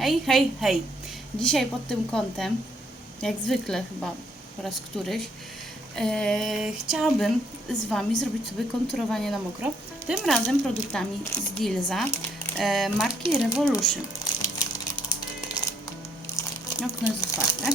Hej, hej, hej. Dzisiaj pod tym kątem, jak zwykle chyba po raz któryś, e, chciałabym z Wami zrobić sobie konturowanie na mokro. Tym razem produktami z Dilza e, marki Revolution. Okno jest otwarte.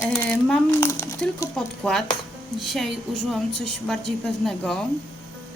E, mam tylko podkład. Dzisiaj użyłam coś bardziej pewnego.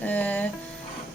E,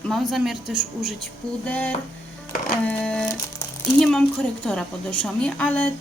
mam zamiar też użyć puder. E, I nie mam korektora pod oczami, ale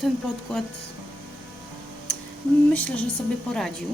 ten podkład myślę, że sobie poradził.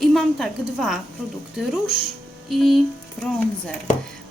I mam tak, dwa produkty, róż i bronzer.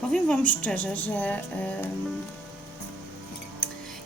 Powiem Wam szczerze, że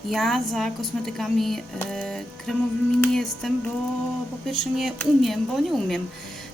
ja za kosmetykami e, kremowymi nie jestem, bo po pierwsze nie umiem, bo nie umiem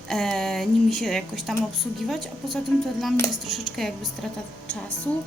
e, nimi się jakoś tam obsługiwać, a poza tym to dla mnie jest troszeczkę jakby strata czasu,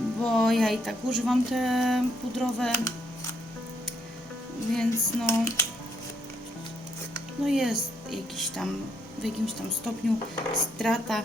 bo ja i tak używam te pudrowe, więc no, no jest jakiś tam, w jakimś tam stopniu strata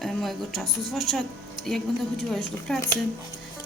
e, mojego czasu, zwłaszcza jak będę chodziła już do pracy.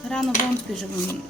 Rano wątpię, żebym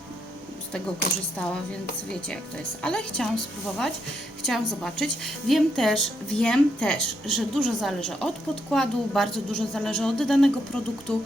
z tego korzystała, więc wiecie jak to jest. Ale chciałam spróbować, chciałam zobaczyć. Wiem też, wiem też, że dużo zależy od podkładu, bardzo dużo zależy od danego produktu.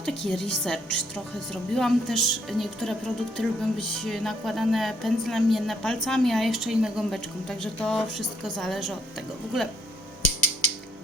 No taki research trochę zrobiłam. Też niektóre produkty lubią być nakładane pędzlem, inne palcami, a jeszcze inne gąbeczką. Także to wszystko zależy od tego. W ogóle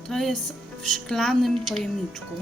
to jest w szklanym pojemniczku.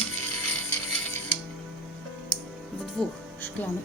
W dwóch szklanych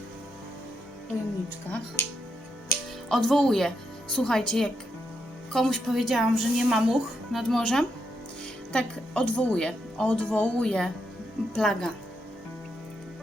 pojemniczkach. Odwołuję. Słuchajcie, jak komuś powiedziałam, że nie ma much nad morzem, tak odwołuję. Odwołuję plaga.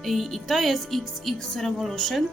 I, i to jest XX Revolution.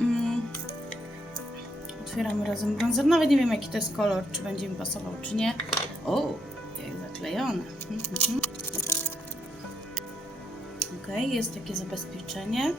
Mm. Otwieramy razem bronzer. Nawet nie wiem, jaki to jest kolor, czy będzie mi pasował, czy nie. O, jak zaklejone. Mhm. Ok, jest takie zabezpieczenie.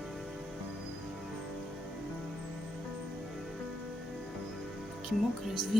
Taki mokry, jest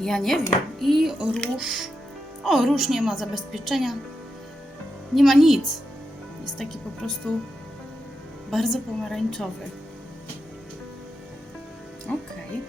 Ja nie wiem. I róż. O, róż nie ma zabezpieczenia. Nie ma nic. Jest taki po prostu bardzo pomarańczowy. Okej.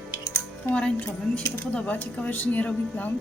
Pomarańczowy. Mi się to podoba. Ciekawe, czy nie robi plan.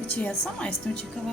Wiecie, ja sama jestem ciekawa,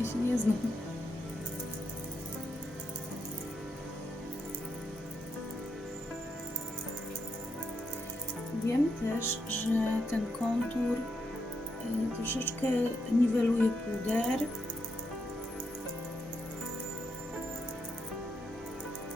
ja się nie znam. Wiem też, że ten kontur y, troszeczkę niweluje puder.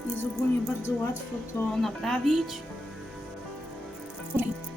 Jest ogólnie bardzo łatwo to naprawić.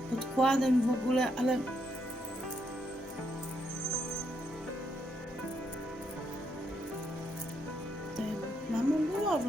Podkładem w ogóle, ale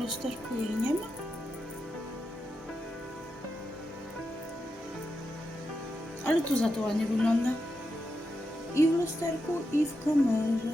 lusterku jej nie ma. Ale tu za to ładnie wygląda. I w lusterku, i w kamerze.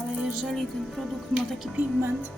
Ale jeżeli ten produkt ma taki pigment,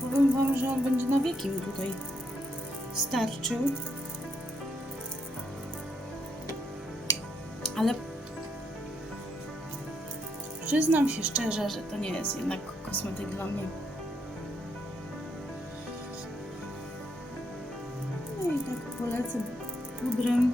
powiem Wam, że on będzie na wieki mi tutaj starczył. Ale Przyznam się szczerze, że to nie jest jednak kosmetyk dla mnie. No i tak polecę pudrem.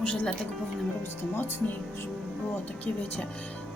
Może dlatego powinnam robić to mocniej, żeby było takie, wiecie,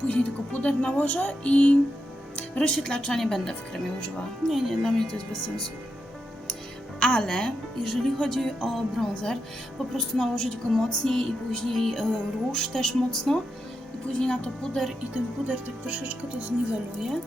później tylko puder nałożę i Rozświetlacza nie będę w kremie używała. Nie, nie, dla mnie to jest bez sensu. Ale jeżeli chodzi o bronzer, po prostu nałożyć go mocniej i później e, róż też mocno i później na to puder i ten puder tak troszeczkę to zniweluje.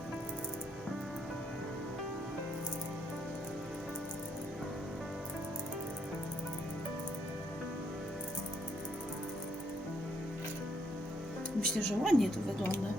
Myślę, że ładnie to wygląda.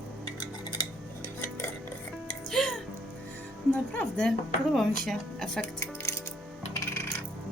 Naprawdę, podoba mi się efekt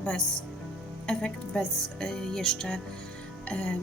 bez efekt bez y, jeszcze y,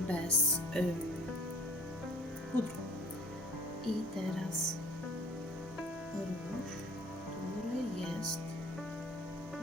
bez y, pudru. I teraz róż, który jest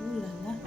ulele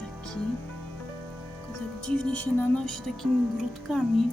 taki tylko tak dziwnie się nanosi takimi grudkami.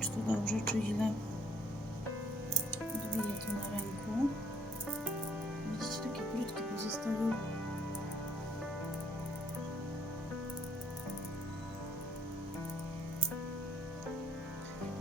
Czy to dobrze, czy źle. Odbiję to na ręku. Widzicie, takie grudki pozostały.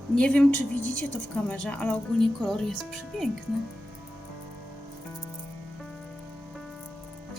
Nie wiem, czy widzicie to w kamerze, ale ogólnie kolor jest przepiękny.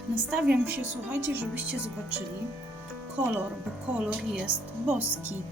Nastawiam się, słuchajcie, żebyście zobaczyli kolor, bo kolor jest boski.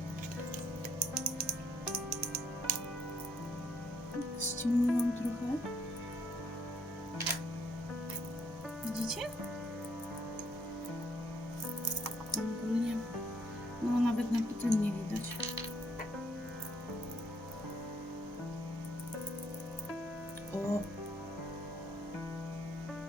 Ściemniłam trochę. Widzicie? Ogólnie, no nawet na tym nie widać. O!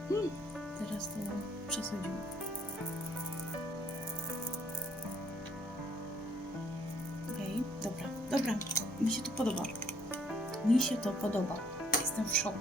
Hmm, teraz to przesadziło. Okej, dobra, dobra. Mi się to podoba. Mi się to podoba. Jestem w szoku.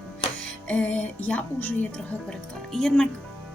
E, ja użyję trochę korektora. Jednak,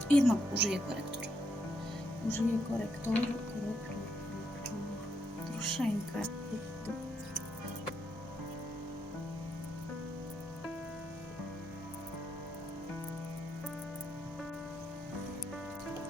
jednak użyję korektora. Użyję korektor, korektor, korektor. Troszeczkę.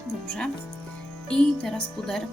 Dobrze. I teraz puder.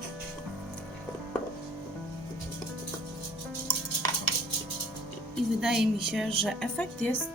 Wydaje mi się, że efekt jest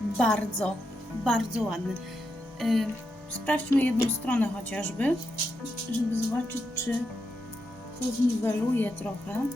bardzo, bardzo ładny. Yy, sprawdźmy jedną stronę chociażby, żeby zobaczyć, czy to zniweluje trochę.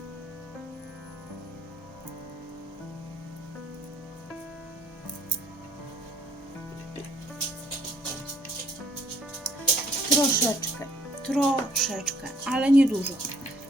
Troszeczkę, troszeczkę, ale nie dużo.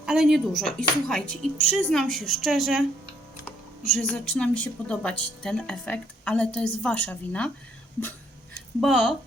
Ale nie dużo. I słuchajcie, i przyznam się szczerze, że zaczyna mi się podobać ten efekt, ale to jest wasza wina, bo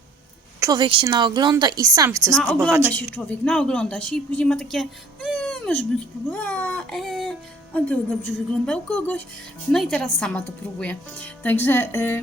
Człowiek się naogląda i sam chce spróbować. naogląda się człowiek, naogląda się i później ma takie, e, może bym spróbowała, e, on to dobrze wyglądał kogoś. No i teraz sama to próbuję. Także e,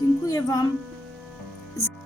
dziękuję Wam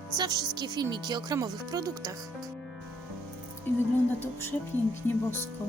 Za wszystkie filmiki o kremowych produktach. i wygląda to przepięknie, bosko.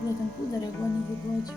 Ogóle ten puder jak ładnie wygładził.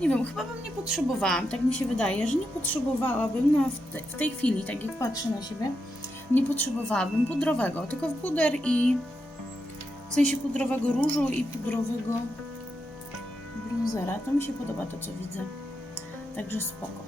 Nie wiem, chyba bym nie potrzebowałam, tak mi się wydaje, że nie potrzebowałabym na, w, te, w tej chwili, tak jak patrzę na siebie, nie potrzebowałabym pudrowego, tylko w puder i w sensie pudrowego różu i pudrowego brązera. To mi się podoba to, co widzę. Także spoko.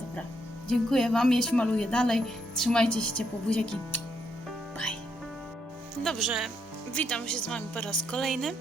Dobra. Dziękuję Wam, się maluję dalej. Trzymajcie się ciepło, buziaki. Bye. Dobrze, witam się z Wami po raz kolejny.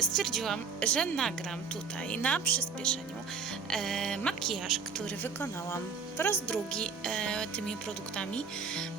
Stwierdziłam, że nagram tutaj na przyspieszeniu makijaż, który wykonałam po raz drugi tymi produktami.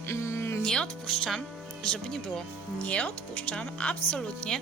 Mm, Nie odpuszczam, żeby nie było. Nie odpuszczam, absolutnie.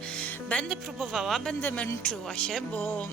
Będę próbowała, będę męczyła się, bo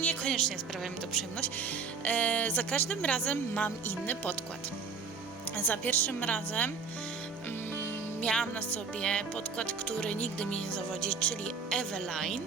niekoniecznie sprawia mi to przyjemność. E, Za każdym razem mam inny podkład. Za pierwszym razem mm, miałam na sobie podkład, który nigdy mnie nie zawodzi, czyli Eveline.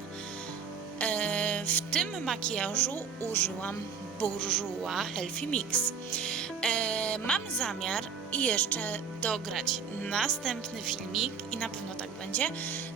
E, W tym makijażu użyłam Bourjois Healthy Mix. E, Mam zamiar jeszcze dograć następny filmik i na pewno tak będzie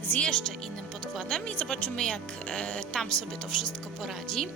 z jeszcze innym podkładem i zobaczymy jak e, tam sobie to wszystko poradzi.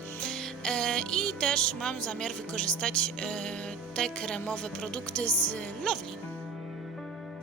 E, I też mam zamiar wykorzystać e, te kremowe produkty z Lovely.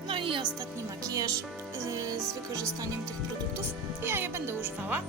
No i ostatni makijaż z, z wykorzystaniem tych produktów. Ja je będę używała,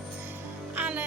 ale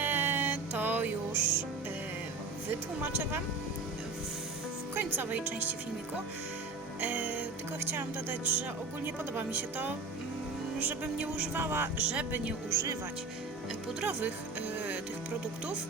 to już y, wytłumaczę Wam w końcowej części filmiku. Y, tylko chciałam dodać, że ogólnie podoba mi się to, mm, żebym nie używała, żeby nie używać y, pudrowych y, tych produktów.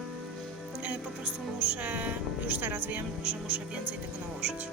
Po prostu muszę, już teraz wiem, że muszę więcej tego nałożyć.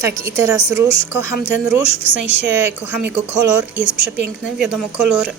Tak, i teraz róż. Kocham ten róż, w sensie kocham jego kolor, jest przepiękny. Wiadomo, kolor,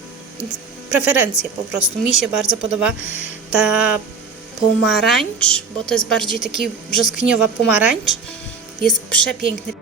preferencje po prostu. Mi się bardzo podoba ta pomarańcz, bo to jest bardziej taki brzoskwiniowa pomarańcz. Jest przepiękny.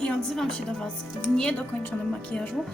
I odzywam się do Was w niedokończonym makijażu.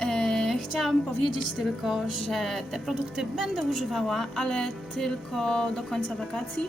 E, chciałam powiedzieć tylko, że te produkty będę używała, ale tylko do końca wakacji,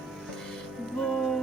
bo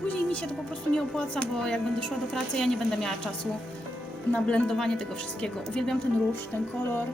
później mi się to po prostu nie opłaca, bo jak będę szła do pracy, ja nie będę miała czasu na blendowanie tego wszystkiego. Uwielbiam ten róż, ten kolor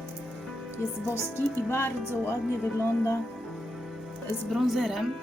jest boski i bardzo ładnie wygląda z bronzerem.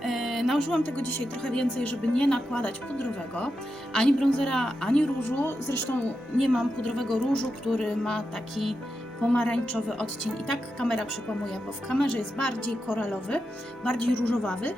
E, Nałożyłam tego dzisiaj trochę więcej, żeby nie nakładać pudrowego, ani bronzera, ani różu. Zresztą nie mam pudrowego różu, który ma taki pomarańczowy odcień. I tak kamera przekłamuje, bo w kamerze jest bardziej koralowy, bardziej różowawy,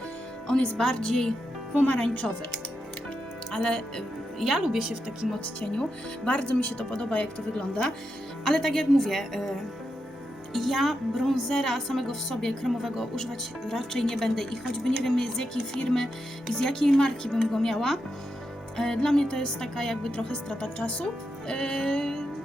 on jest bardziej pomarańczowy. Ale y, ja lubię się w takim odcieniu, bardzo mi się to podoba, jak to wygląda, ale tak jak mówię, y, ja bronzera samego w sobie kremowego używać raczej nie będę. I choćby nie wiem z jakiej firmy i z jakiej marki bym go miała, e, dla mnie to jest taka jakby trochę strata czasu,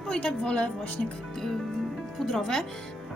bo i tak wolę właśnie pudrowe.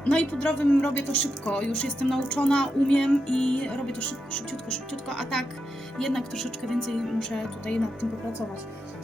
No i pudrowym robię to szybko, już jestem nauczona, umiem i robię to szyb, szybciutko, szybciutko, a tak jednak troszeczkę więcej muszę tutaj nad tym popracować.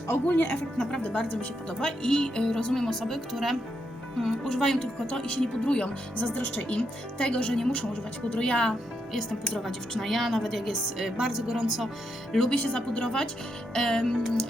Ogólnie efekt naprawdę bardzo mi się podoba i e, rozumiem osoby, które mm, używają tylko to i się nie pudrują. Zazdroszczę im tego, że nie muszą używać pudru. Ja jestem pudrowa dziewczyna, ja nawet jak jest y, bardzo gorąco, lubię się zapudrować.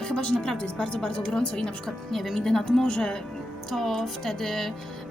Chyba, że naprawdę jest bardzo, bardzo gorąco i na przykład, nie wiem, idę nad morze, to wtedy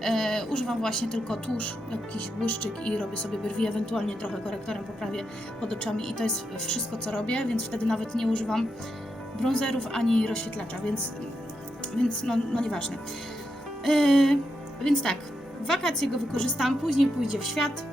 e, używam właśnie tylko tusz, jakiś błyszczyk i robię sobie brwi, ewentualnie trochę korektorem poprawię pod oczami i to jest wszystko, co robię, więc wtedy nawet nie używam bronzerów ani rozświetlacza, więc, więc no, no nieważne. Yy, więc tak, wakacje go wykorzystam, później pójdzie w świat.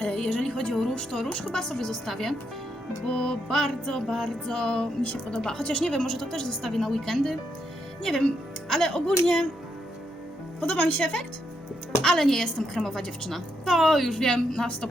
Yy, jeżeli chodzi o róż, to róż chyba sobie zostawię, bo bardzo, bardzo mi się podoba. Chociaż nie wiem, może to też zostawię na weekendy. Nie wiem, ale ogólnie podoba mi się efekt, ale nie jestem kremowa dziewczyna. To już wiem na 100%.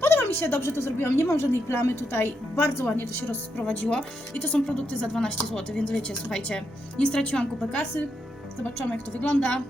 Podoba mi się, dobrze to zrobiłam, nie mam żadnej plamy tutaj, bardzo ładnie to się rozprowadziło i to są produkty za 12 zł, więc wiecie, słuchajcie, nie straciłam kupę kasy, zobaczyłam jak to wygląda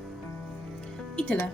i tyle.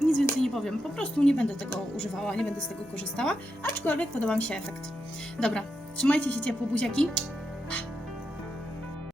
Nic więcej nie powiem, po prostu nie będę tego używała, nie będę z tego korzystała, aczkolwiek podoba mi się efekt. Dobra, trzymajcie się ciepło, buziaki.